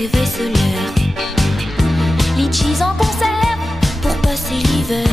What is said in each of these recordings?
l'heure. Litchis en conserve pour passer l'hiver.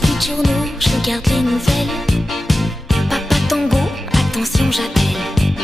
Plus de journaux, je regarde les nouvelles. Papa tango, attention j'appelle.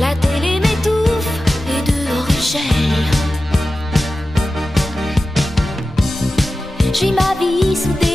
La télé m'étouffe et dehors il gèle. J'ai ma vie sous des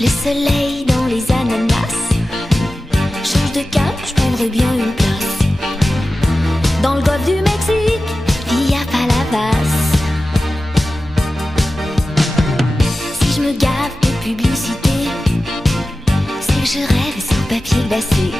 Le soleil dans les ananas. Change de cap, je prendrais bien une place. Dans le golfe du Mexique, via Palavas. Si je me gave de publicité, c'est que je rêve sans papier glacé.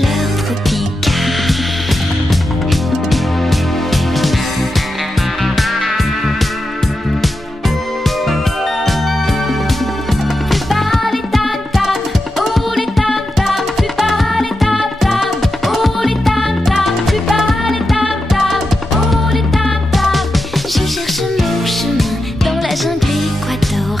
Je cherche nos chemins dans la jungle équatoriale.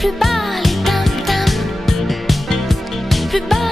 Plus bas les tam-tams, plus bas.